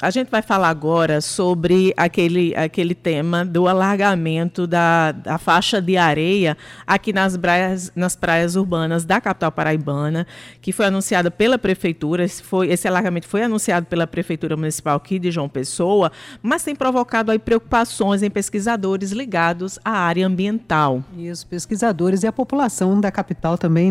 a gente vai falar agora sobre aquele, aquele tema do alargamento da, da faixa de areia aqui nas praias, nas praias urbanas da capital paraibana, que foi anunciada pela Prefeitura. Esse, foi, esse alargamento foi anunciado pela Prefeitura Municipal aqui de João Pessoa, mas tem provocado aí preocupações em pesquisadores ligados à área ambiental. E os pesquisadores e a população da capital também,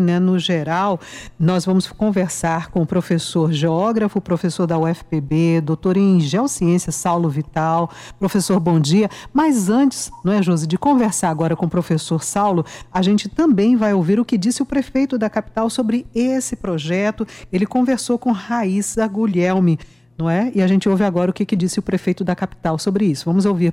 né, no geral. Nós vamos conversar com o professor geógrafo, professor da UFPB, doutor em Geociência, Saulo Vital. Professor, bom dia. Mas antes, não é, Josi, de conversar agora com o professor Saulo, a gente também vai ouvir o que disse o prefeito da capital sobre esse projeto. Ele conversou com Raíssa Guglielmi, não é? E a gente ouve agora o que, que disse o prefeito da capital sobre isso. Vamos ouvir,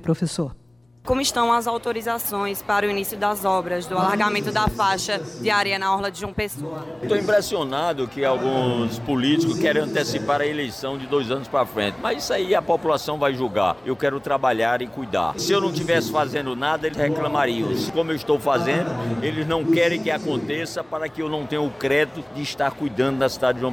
professor. Como estão as autorizações para o início das obras do alargamento da faixa de areia na Orla de João Pessoa? Estou impressionado que alguns políticos querem antecipar a eleição de dois anos para frente. Mas isso aí a população vai julgar. Eu quero trabalhar e cuidar. Se eu não estivesse fazendo nada, eles reclamariam. Como eu estou fazendo, eles não querem que aconteça para que eu não tenha o crédito de estar cuidando da cidade de João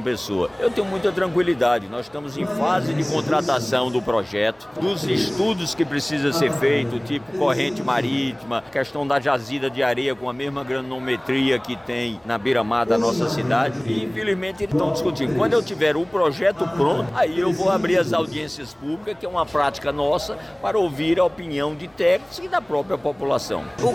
Pessoa. Eu tenho muita tranquilidade. Nós estamos em fase de contratação do projeto, dos estudos que precisa ser feito, tipo corrente marítima, questão da jazida de areia com a mesma granometria que tem na beira-mar da nossa cidade. E infelizmente eles estão discutindo. Quando eu tiver o projeto pronto, aí eu vou abrir as audiências públicas, que é uma prática nossa, para ouvir a opinião de técnicos e da própria população. O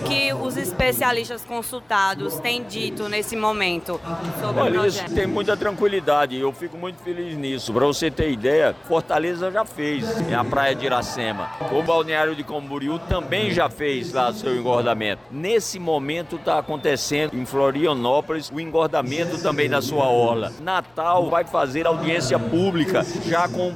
que os especialistas consultados têm dito nesse momento sobre Olha, o projeto? Isso tem muita tranquilidade. Eu fico muito feliz nisso. Para você ter ideia, Fortaleza já fez em a praia de Iracema. O balneário de Camboriú também já fez lá seu engordamento. Nesse momento está acontecendo em Florianópolis o engordamento também da sua orla. Natal vai fazer audiência pública já com o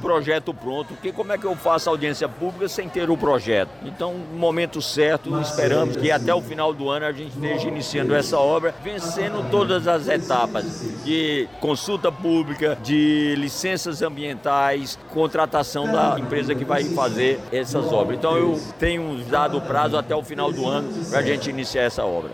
projeto pronto. Porque como é que eu faço audiência pública sem ter o projeto? Então, no momento certo, esperamos que até o final do ano a gente esteja iniciando essa obra, vencendo todas as etapas de consulta pública, de licenças ambientais, contratação da empresa que vai fazer essas obras. Então, eu tenho dado prazo até o final do ano para a gente iniciar essa obra.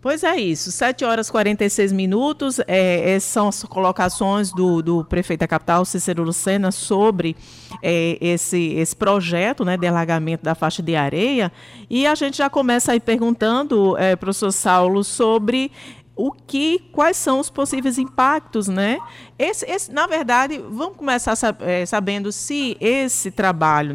Pois é isso, 7 horas e 46 minutos, é, essas são as colocações do, do prefeito da capital, Cícero Lucena, sobre é, esse, esse projeto né, de alargamento da faixa de areia. E a gente já começa aí perguntando, é, professor Saulo, sobre o que, quais são os possíveis impactos, né? Esse, esse, na verdade, vamos começar é, sabendo se esse trabalho,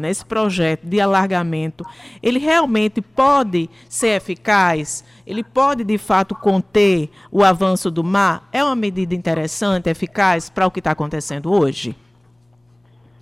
né, esse projeto de alargamento, ele realmente pode ser eficaz, ele pode de fato conter o avanço do mar. É uma medida interessante, eficaz para o que está acontecendo hoje.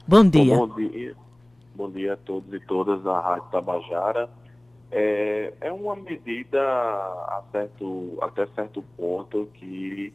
Bom dia. Bom, bom dia. Bom dia a todos e todas da Rádio Tabajara. É, é uma medida a certo, até certo ponto que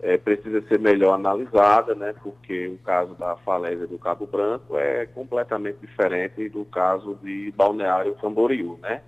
é, precisa ser melhor analisada, né, porque o caso da falésia do Cabo Branco é completamente diferente do caso de Balneário Camboriú. Né?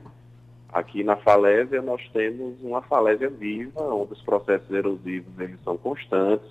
Aqui na falésia nós temos uma falésia viva, onde os processos erosivos eles são constantes,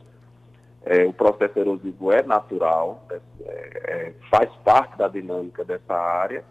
é, o processo erosivo é natural, é, é, faz parte da dinâmica dessa área,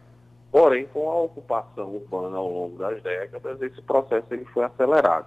Porém, com a ocupação urbana ao longo das décadas, esse processo ele foi acelerado.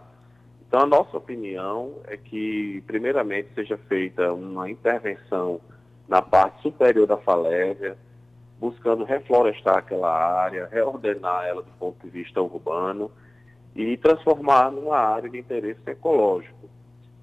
Então, a nossa opinião é que, primeiramente, seja feita uma intervenção na parte superior da falésia, buscando reflorestar aquela área, reordenar ela do ponto de vista urbano e transformar numa área de interesse ecológico.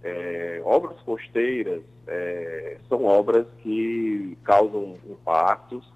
É, obras costeiras é, são obras que causam impactos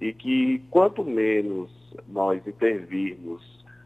e que quanto menos nós intervirmos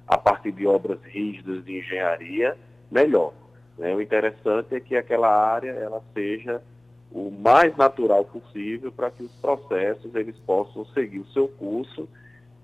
a partir de obras rígidas de engenharia, melhor. Né? O interessante é que aquela área ela seja o mais natural possível para que os processos eles possam seguir o seu curso.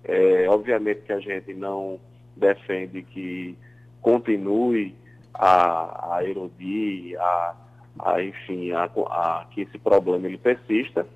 É, obviamente que a gente não defende que continue a, a erodir, a, a enfim, a, a, que esse problema ele persista,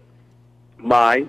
mas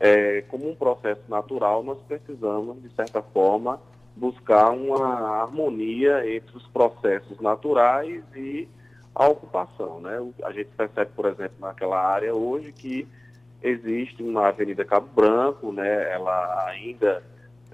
é, como um processo natural, nós precisamos, de certa forma, buscar uma harmonia entre os processos naturais e a ocupação. Né? A gente percebe, por exemplo, naquela área hoje que existe uma Avenida Cabo Branco, né? ela ainda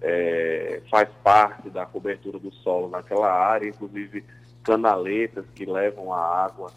é, faz parte da cobertura do solo naquela área, inclusive canaletas que levam a água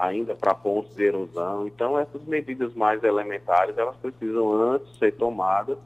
ainda para pontos de erosão. Então, essas medidas mais elementares, elas precisam antes ser tomadas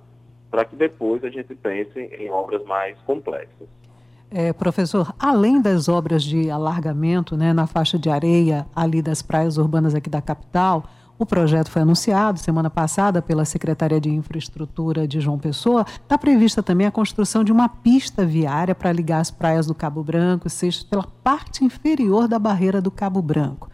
para que depois a gente pense em obras mais complexas. É, professor, além das obras de alargamento né, na faixa de areia ali das praias urbanas aqui da capital, o projeto foi anunciado semana passada pela Secretaria de Infraestrutura de João Pessoa. Está prevista também a construção de uma pista viária para ligar as praias do Cabo Branco, seja pela parte inferior da barreira do Cabo Branco.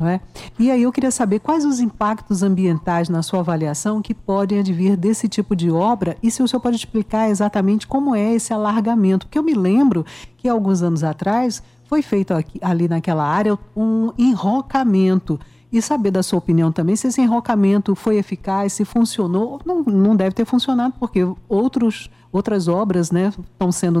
É? E aí eu queria saber quais os impactos ambientais na sua avaliação que podem advir desse tipo de obra e se o senhor pode explicar exatamente como é esse alargamento. Porque eu me lembro que alguns anos atrás foi feito aqui, ali naquela área um enrocamento. E saber da sua opinião também se esse enrocamento foi eficaz, se funcionou. Não, não deve ter funcionado, porque outros, outras obras né, estão sendo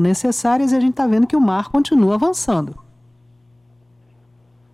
necessárias e a gente está vendo que o mar continua avançando.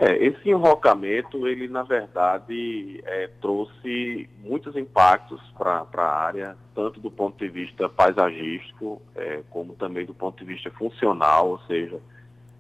É, esse enrocamento, ele na verdade é, trouxe muitos impactos para a área, tanto do ponto de vista paisagístico, é, como também do ponto de vista funcional, ou seja,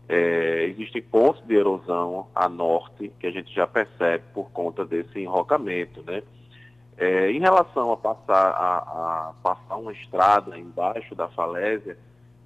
é, existem pontos de erosão a norte que a gente já percebe por conta desse enrocamento, né? É, em relação a passar, a, a passar uma estrada embaixo da falésia,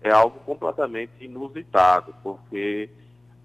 é algo completamente inusitado, porque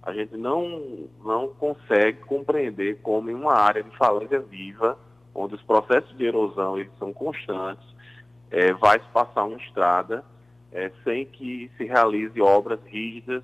a gente não, não consegue compreender como em uma área de falésia viva, onde os processos de erosão eles são constantes, é, vai se passar uma estrada é, sem que se realize obras rígidas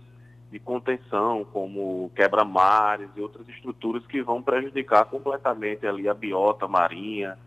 de contenção, como quebra-mares e outras estruturas que vão prejudicar completamente ali a biota marinha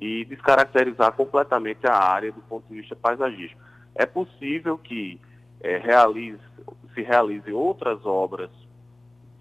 e descaracterizar completamente a área do ponto de vista paisagístico. É possível que é, realize se realize outras obras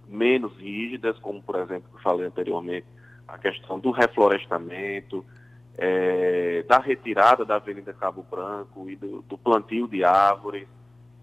menos rígidas, como, por exemplo, que falei anteriormente, a questão do reflorestamento, é, da retirada da Avenida Cabo Branco e do, do plantio de árvores,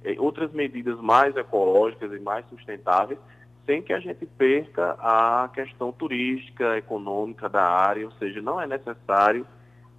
é, outras medidas mais ecológicas e mais sustentáveis, sem que a gente perca a questão turística, econômica da área, ou seja, não é necessário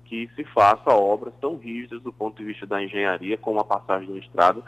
que se faça obras tão rígidas do ponto de vista da engenharia, como a passagem de estrada,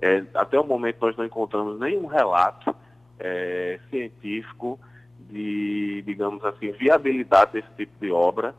é, até o momento nós não encontramos nenhum relato é, científico de, digamos assim, viabilidade desse tipo de obra.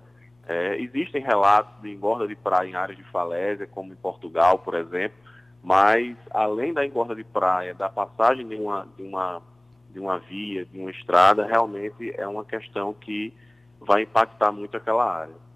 É, existem relatos de engorda de praia em áreas de falésia, como em Portugal, por exemplo, mas além da engorda de praia, da passagem de uma, de uma, de uma via, de uma estrada, realmente é uma questão que vai impactar muito aquela área.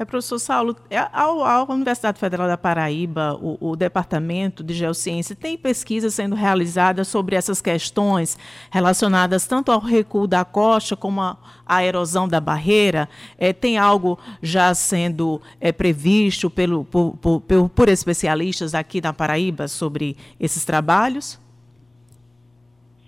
É, professor Saulo, é, a, a Universidade Federal da Paraíba, o, o, Departamento de Geociência, tem pesquisas sendo realizadas sobre essas questões relacionadas tanto ao recuo da costa como a, erosão da barreira? É, tem algo já sendo é, previsto pelo, por, por, por especialistas aqui na Paraíba sobre esses trabalhos?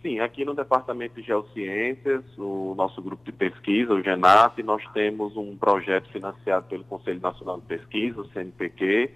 Sim, aqui no Departamento de Geociências, o nosso grupo de pesquisa, o GENAP, nós temos um projeto financiado pelo Conselho Nacional de Pesquisa, o CNPq,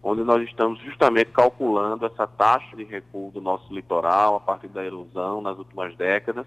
onde nós estamos justamente calculando essa taxa de recuo do nosso litoral a partir da erosão nas últimas décadas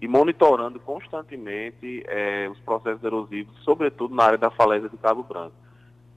e monitorando constantemente eh, os processos erosivos, sobretudo na área da falésia de Cabo Branco.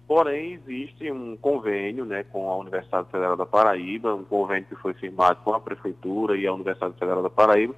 Porém, existe um convênio né, com a Universidade Federal da Paraíba, um convênio que foi firmado com a Prefeitura e a Universidade Federal da Paraíba,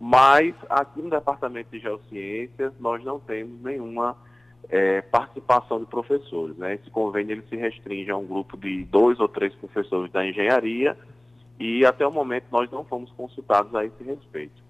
mas aqui no Departamento de Geociências nós não temos nenhuma é, participação de professores. Né? Esse convênio ele se restringe a um grupo de dois ou três professores da engenharia e até o momento nós não fomos consultados a esse respeito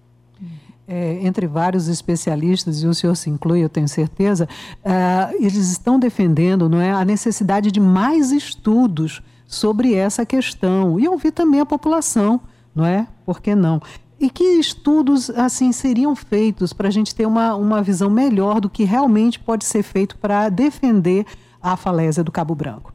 é, entre vários especialistas, e o senhor se inclui, eu tenho certeza, uh, eles estão defendendo não é, a necessidade de mais estudos sobre essa questão e ouvir também a população, não é? Por que não? E que estudos assim seriam feitos para a gente ter uma, uma visão melhor do que realmente pode ser feito para defender a falésia do Cabo Branco?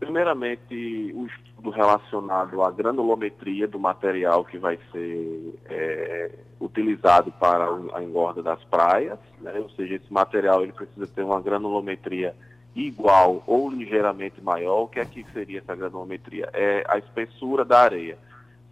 Primeiramente, o estudo relacionado à granulometria do material que vai ser é, utilizado para a engorda das praias, né? ou seja, esse material ele precisa ter uma granulometria igual ou ligeiramente maior. O que é que seria essa granulometria? É a espessura da areia.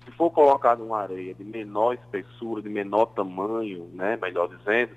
Se for colocado uma areia de menor espessura, de menor tamanho, né, melhor dizendo,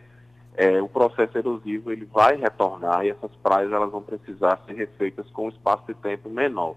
é, o processo erosivo ele vai retornar e essas praias elas vão precisar ser refeitas com um espaço de tempo menor.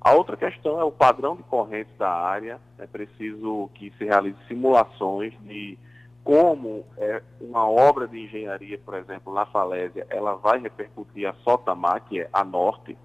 A outra questão é o padrão de corrente da área. É preciso que se realize simulações de como é, uma obra de engenharia, por exemplo, na falésia, ela vai repercutir a Sotamar, que é a norte,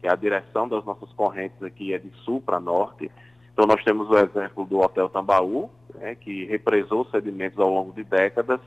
que é a direção das nossas correntes aqui é de sul para norte. Então nós temos o exemplo do Hotel Tambaú, né, que represou sedimentos ao longo de décadas,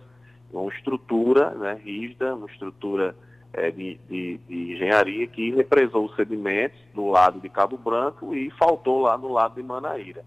uma estrutura né, rígida, uma estrutura é, de, de, de, engenharia que represou os sedimentos do lado de Cabo Branco e faltou lá no lado de Manaíra.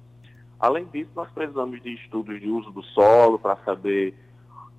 Além disso, nós precisamos de estudos de uso do solo para saber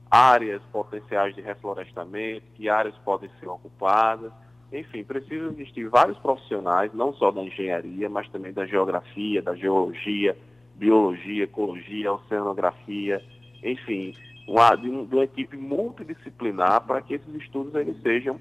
áreas potenciais de reflorestamento, que áreas podem ser ocupadas. Enfim, precisa existir vários profissionais, não só da engenharia, mas também da geografia, da geologia, biologia, ecologia, oceanografia, enfim, uma, de, uma equipe multidisciplinar para que esses estudos eles sejam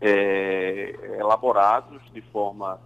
é, elaborados de forma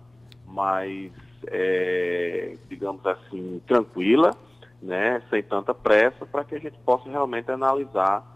mais, é, digamos assim, tranquila, né, sem tanta pressa, para que a gente possa realmente analisar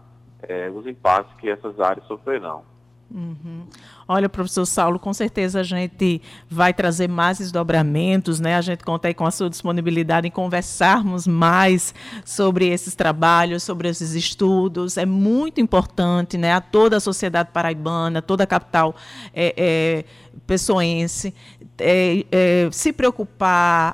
é, os impactos que essas áreas sofrerão. Uhum. Olha, professor Saulo, com certeza a gente vai trazer mais desdobramentos, né? A gente conta aí com a sua disponibilidade em conversarmos mais sobre esses trabalhos, sobre esses estudos. É muito importante, né? A toda a sociedade paraibana, toda a capital é, é, pessoense, é, é, se preocupar,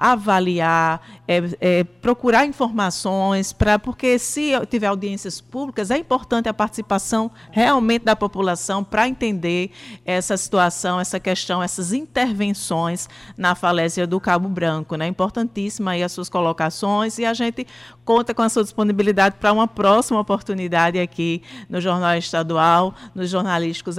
avaliar, é, é, procurar informações, para porque se tiver audiências públicas, é importante a participação realmente da população para entender essa situação, essa questão, essas intervenções na falésia do Cabo Branco. Né? Importantíssima aí as suas colocações e a gente conta com a sua disponibilidade para uma próxima oportunidade aqui no Jornal Estadual, nos jornalísticos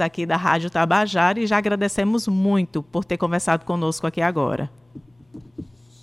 aqui da Rádio Tabajara e já agradecemos muito por ter conversado conosco aqui agora.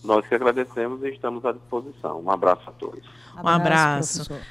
Nós que agradecemos e estamos à disposição. Um abraço a todos. Um abraço. abraço.